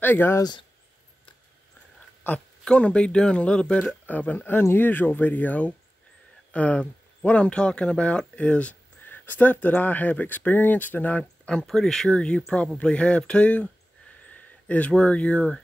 Hey guys, I'm going to be doing a little bit of an unusual video. Uh, what I'm talking about is stuff that I have experienced and I, I'm pretty sure you probably have too, is where you're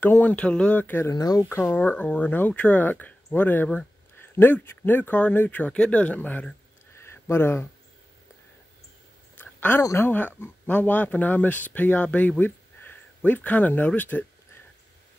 going to look at an old car or an old truck, whatever, new new car, new truck, it doesn't matter. But uh, I don't know how, my wife and I, Mrs. PIB, we've we've kind of noticed it.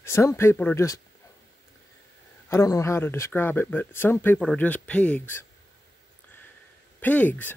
Some people are just, I don't know how to describe it, but some people are just pigs. Pigs.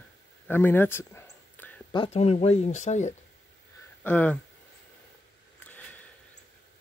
I mean, that's about the only way you can say it. Uh,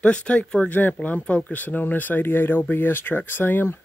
let's take, for example, I'm focusing on this 88 OBS truck, Sam.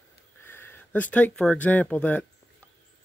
Let's take, for example, that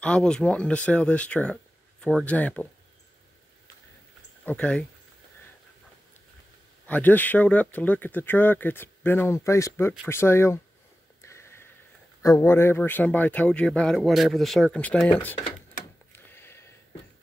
I was wanting to sell this truck, for example. Okay, I just showed up to look at the truck. It's been on Facebook for sale or whatever. Somebody told you about it, whatever the circumstance.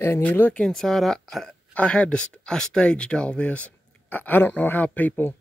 And you look inside, I, I, I had to, I staged all this. I, I don't know how people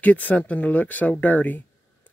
get something to look so dirty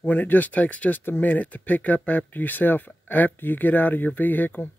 when it just takes just a minute to pick up after yourself after you get out of your vehicle.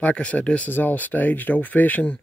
Like I said, this is all staged. Old fishing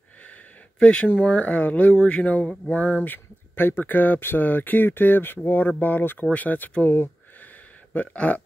fishing uh, lures, you know, worms, paper cups, uh, Q-tips, water bottles. Of course, that's full. But I,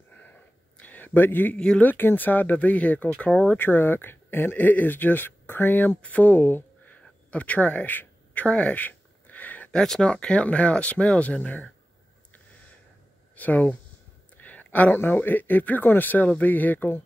but you you look inside the vehicle, car or truck, and it is just crammed full of trash. Trash. That's not counting how it smells in there. So, I don't know if you're going to sell a vehicle.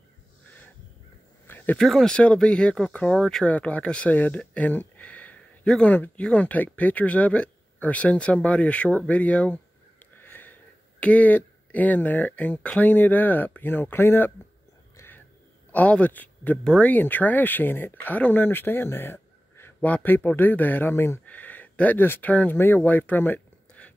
If you're going to sell a vehicle, car, or truck, like I said, and you're going to you're going to take pictures of it or send somebody a short video. Get in there and clean it up you know clean up all the debris and trash in it. I don't understand that why people do that. I mean that just turns me away from it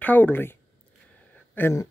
totally. And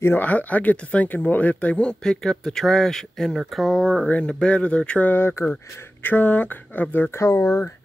you know I, I get to thinking well if they won't pick up the trash in their car or in the bed of their truck or trunk of their car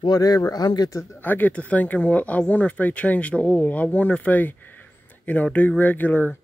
whatever, I'm get to I get to thinking, well, I wonder if they change the oil. I wonder if they, you know, do regular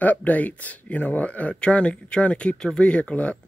updates. You know, uh, uh, trying to trying to keep their vehicle up.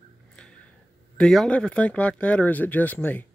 Do y'all ever think like that, or is it just me?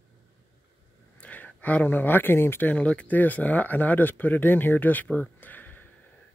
I don't know. I can't even stand to look at this, and I, and I just put it in here just for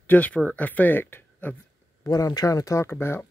just for effect of what I'm trying to talk about.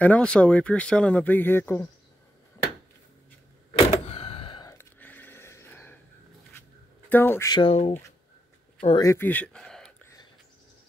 And also, if you're selling a vehicle don't show, or if you,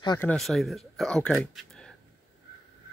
how can I say this? Okay,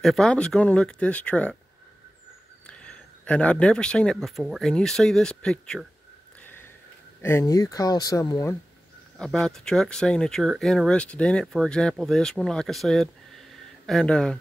if I was going to look at this truck, and I'd never seen it before, and you see this picture, and you call someone about the truck saying that you're interested in it, for example, this one, like I said, and, uh,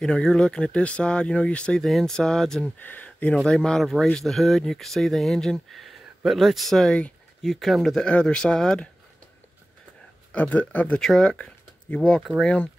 you know, you're looking at this side, you know, you see the insides, and, you know, they might have raised the hood, and you can see the engine, but let's say you come to the other side of the of the truck. You walk around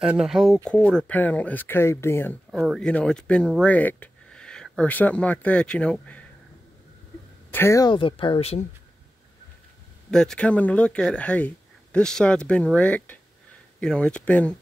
and the whole quarter panel is caved in or you know it's been wrecked or something like that you know. Tell the person that's coming to look at it hey this side's been wrecked. You know it's been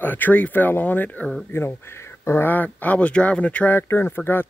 a tree fell on it or you know or I I was driving a tractor and forgot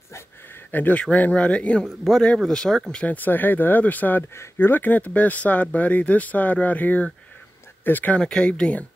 and just ran right in, you know, whatever the circumstance, say, hey, the other side, you're looking at the best side, buddy. This side right here is kind of caved in.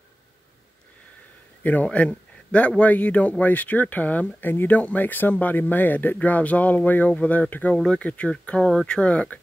You know, and that way you don't waste your time and you don't make somebody mad that drives all the way over there to go look at your car or truck.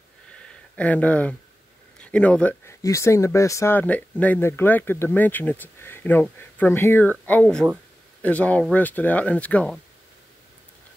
And, uh, you know, that you've seen the best side and they, neglected to mention it's, you know, from here over is all rusted out and it's gone.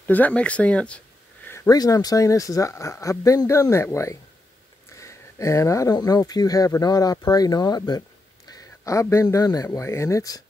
Does that make sense? Reason I'm saying this is I, I've been done that way. And I don't know if you have or not. I pray not, but I've been done that way. And it's,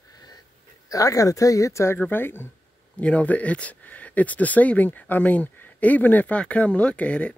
I got to tell you, it's aggravating. You know, that it's, it's deceiving. I mean, even if I come look at it,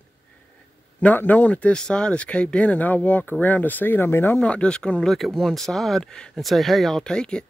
not knowing that this side is caved in and I'll walk around to see it. I mean, I'm not just going to look at one side and say, hey, I'll take it.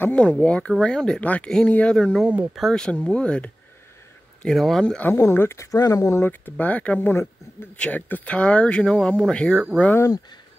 I'm going to walk around it like any other normal person would You know, I'm I'm going to look at the front. I'm going to look at the back. I'm going to check the tires. You know, I'm going to hear it run.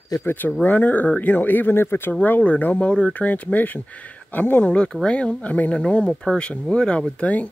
If it's a runner, or you know, even if it's a roller, no motor or transmission, I'm going to look around. I mean, a normal person would, I would think.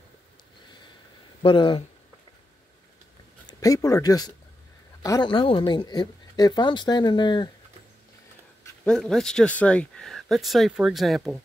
But uh, people are just, I don't know. I mean, if if I'm standing there, let, let's just say, let's say for example,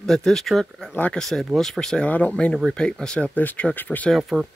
that this truck, like I said, was for sale. I don't mean to repeat myself. This truck's for sale for,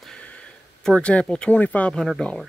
for example, $2,500.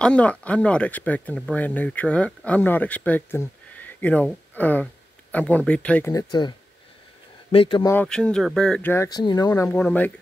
I'm not, I'm not expecting a brand new truck. I'm not expecting, you know, uh, I'm going to be taking it to Mecum Auctions or Barrett Jackson, you know, and I'm going to make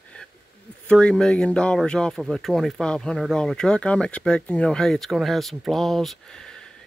$3 million off of a $2,500 truck. I'm expecting, you know, hey, it's going to have some flaws,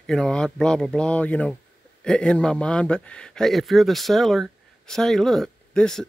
you know, blah, blah, blah, you know, in my mind. But hey, if you're the seller, say, look, this,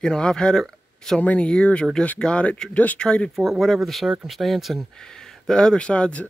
you know, I've had it so many years or just got it, just traded for it, whatever the circumstance. And the other sides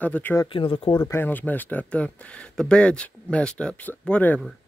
of the truck, you know, the quarter panel's messed up, the, the bed's messed up, whatever.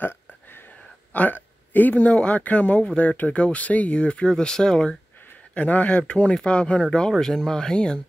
I, I, even though I come over there to go see you, if you're the seller and I have $2,500 in my hand,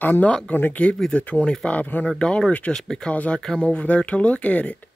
I'm not going to give you the $2,500 just because I come over there to look at it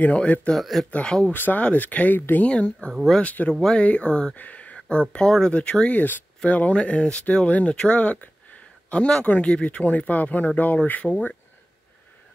you know, if the if the whole side is caved in or rusted away or or part of the tree is fell on it and it's still in the truck, I'm not going to give you $2,500 for it.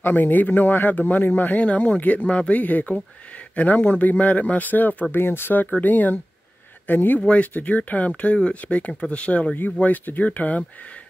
I mean, even though I have the money in my hand, I'm going to get in my vehicle and I'm going to be mad at myself for being suckered in. And you've wasted your time too, speaking for the seller. You've wasted your time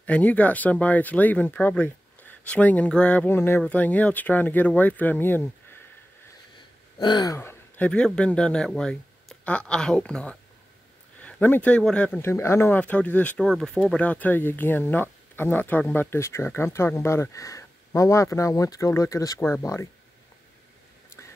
and you got somebody that's leaving probably slinging gravel and everything else trying to get away from you and Oh, have you ever been done that way? I, I hope not. Let me tell you what happened to me. I know I've told you this story before, but I'll tell you again. Not, I'm not talking about this truck. I'm talking about a. My wife and I went to go look at a square body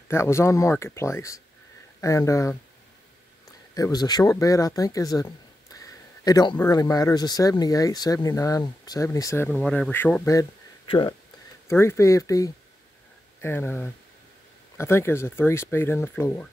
that was on marketplace, and uh, it was a short bed. I think is a. It don't really matter. It's a 78, 79, 77, whatever short bed truck, 350, and uh, I think there's a three-speed in the floor.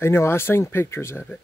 And, you know, I seen pictures of it.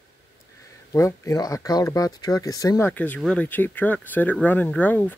Well, you know, I called about the truck. It seemed like it's a really cheap truck. Said it run and drove.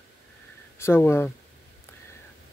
So, uh,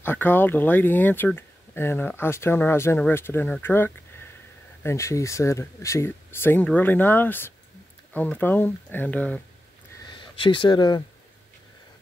I called. The lady answered. And uh, I was telling her I was interested in her truck. And she said, she seemed really nice on the phone. And uh, she said, uh,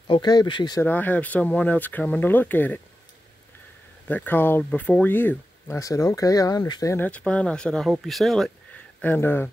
okay, but she said, I have someone else coming to look at it that called before you. I said, okay, I understand. That's fine. I said, I hope you sell it. And uh,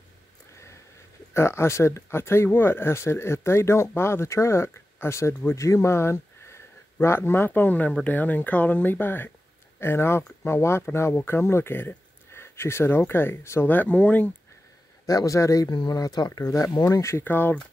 I said, I tell you what, I said, if they don't buy the truck, I said, would you mind writing my phone number down and calling me back? And I'll, my wife and I will come look at it. She said, okay. So that morning, that was that evening when I talked to her. That morning she called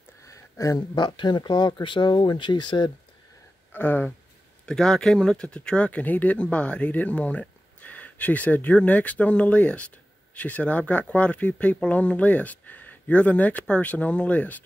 and about 10 o'clock or so, and she said, uh, the guy came and looked at the truck and he didn't buy it. He didn't want it. She said, You're next on the list. She said, I've got quite a few people on the list. You're the next person on the list.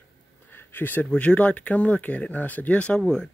She said, Would you like to come look at it? And I said, Yes, I would.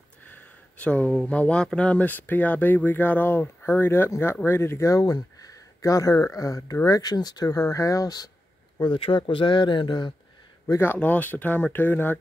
So my wife and I, Miss PIB, we got all hurried up and got ready to go and got her uh, directions to her house where the truck was at. And uh, we got lost a time or two. And I,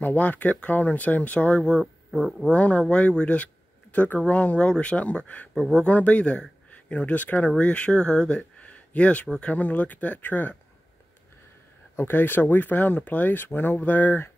my wife kept calling and saying, I'm sorry, we're, we're, we're on our way. We just took a wrong road or something, but, but we're going to be there you know, just kind of reassure her that, yes, we're coming to look at that truck. Okay, so we found the place, went over there,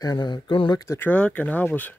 and uh, going to look at the truck, and I was,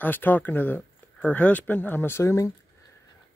I was talking to the, her husband, I'm assuming,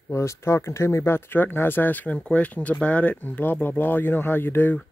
was talking to me about the truck, and I was asking him questions about it, and blah, blah, blah, you know how you do,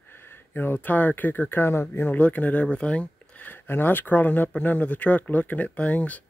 you know, tire kicker kind of, you know, looking at everything. And I was crawling up and under the truck looking at things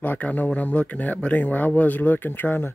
like I know what I'm looking at. But anyway, I was looking, trying to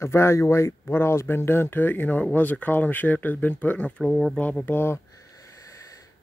evaluate what all's been done to it. You know, it was a column shift that had been put in the floor, blah, blah, blah.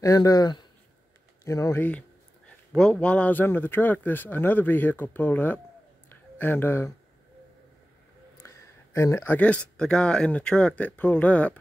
And, uh, you know, he, well, while I was under the truck, this, another vehicle pulled up. And, uh, and I guess the guy in the truck that pulled up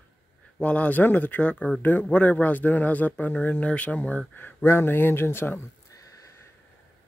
while I was under the truck or do whatever I was doing, I was up under in there somewhere, around the engine, something.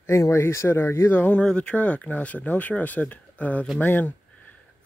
Anyway, he said, are you the owner of the truck? And I said, no, sir. I said, uh, the man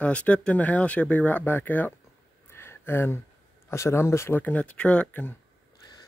uh, stepped in the house. He'll be right back out. And I said, I'm just looking at the truck. And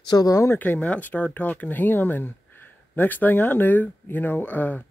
So the owner came out and started talking to him, and next thing I knew, you know, uh,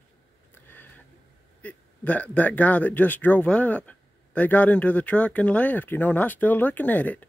that that guy that just drove up, they got into the truck and left, you know, and I still looking at it.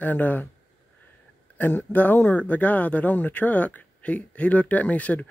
And uh and the owner, the guy that owned the truck, he he looked at me and said,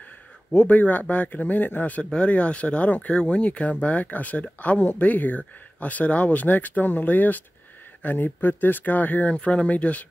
We'll be right back in a minute. And I said, Buddy, I said, I don't care when you come back. I said, I won't be here. I said, I was next on the list and he put this guy here in front of me just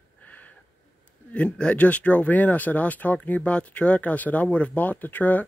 that just drove in. I said, I was talking to you about the truck. I said, I would have bought the truck.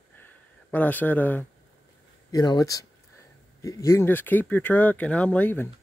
But I said, uh, you know, it's you can just keep your truck and I'm leaving.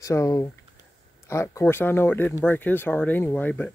So, I, of course, I know it didn't break his heart anyway, but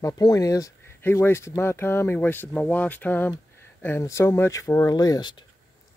my point is, he wasted my time, he wasted my wife's time, and so much for a list.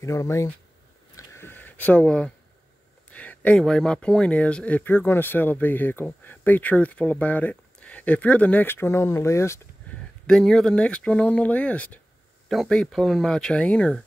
You know what I mean? So, uh, anyway, my point is, if you're going to sell a vehicle, be truthful about it. If you're the next one on the list, then you're the next one on the list. Don't be pulling my chain or,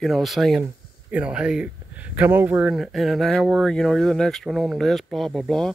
you know, saying, you know, hey, come over in, in an hour, you know, you're the next one on the list, blah, blah, blah.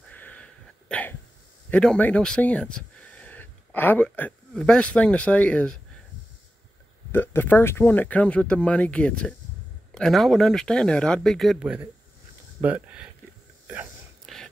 It don't make no sense. I, the best thing to say is the, the first one that comes with the money gets it. And I would understand that. I'd be good with it. But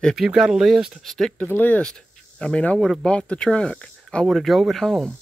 if you've got a list, stick to the list. I mean, I would have bought the truck. I would have drove it home.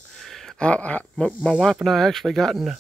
I, I, my wife and I actually got in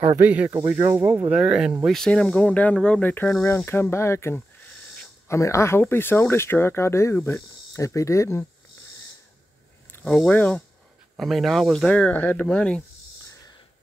our vehicle. We drove over there and we seen them going down the road and they turned around and come back. And I mean, I hope he sold his truck. I do. But if he didn't, oh well. I mean, I was there. I had the money.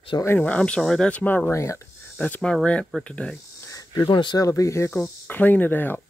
So anyway, I'm sorry. That's my rant. That's my rant for today. If you're going to sell a vehicle, clean it out.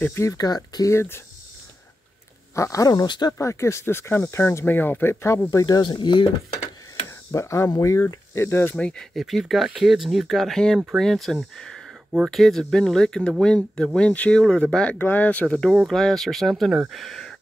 If you've got kids, I, I don't know, stuff like this just kind of turns me off. It probably doesn't you but I'm weird. It does me. If you've got kids and you've got handprints and where kids have been licking the wind the windshield or the back glass or the door glass or something or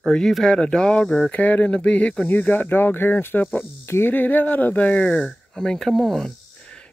or you've had a dog or a cat in the vehicle and you got dog hair and stuff, get it out of there. I mean, come on.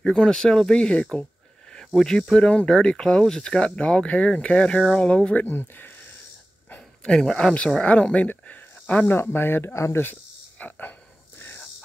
You're going to sell a vehicle. Would you put on dirty clothes? It's got dog hair and cat hair all over it. And anyway, I'm sorry. I don't mean, I'm not mad. I'm just,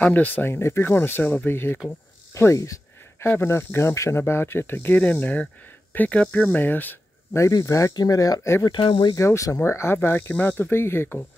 I'm just saying, if you're going to sell a vehicle, please have enough gumption about you to get in there, pick up your mess, maybe vacuum it out. Every time we go somewhere, I vacuum out the vehicle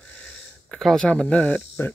because I'm a nut. But,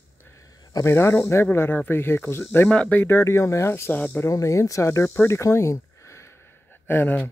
I mean, I don't never let our vehicles, they might be dirty on the outside, but on the inside, they're pretty clean. And, uh,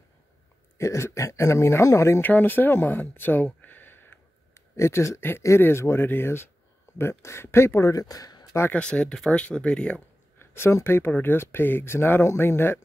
and I mean, I'm not even trying to sell mine. So, it just, it is what it is. But people are, like I said, the first of the video, some people are just pigs, and I don't mean that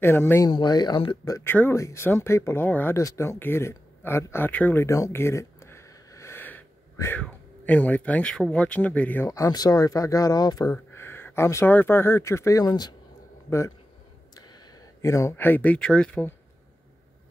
in a mean way. I'm, but truly, some people are. I just don't get it. I, I truly don't get it. Whew. Anyway, thanks for watching the video. I'm sorry if I got off, or I'm sorry if I hurt your feelings, but, you know, hey, be truthful.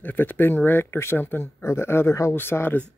If it's been wrecked or something, or the other whole side has,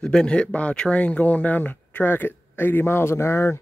has been hit by a train going down the track at 80 miles an hour,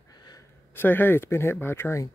Say, hey, it's been hit by a train.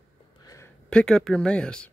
Pick up your mess.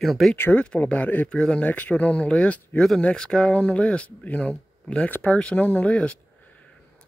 You know, be truthful about it. If you're the next one on the list, you're the next guy on the list. You know, next person on the list.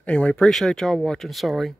Anyway, appreciate y'all watching. Sorry.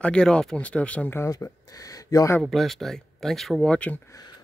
I get off on stuff sometimes, but y'all have a blessed day. Thanks for watching.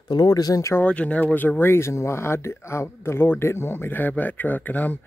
The Lord is in charge, and there was a reason why I, I, the Lord didn't want me to have that truck. And I'm,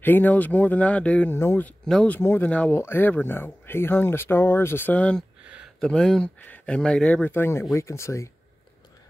He knows more than I do, knows knows more than I will ever know. He hung the stars, the sun, the moon and made everything that we can see.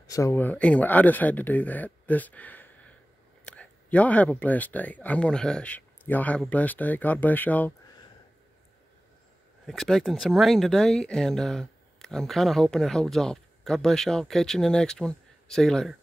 So uh, anyway, I just had to do that. This, y'all have a blessed day. I'm going to hush. Y'all have a blessed day. God bless y'all. Expecting some rain today, and uh, I'm kind of hoping it holds off. God bless y'all. Catch you in the next one. See you later.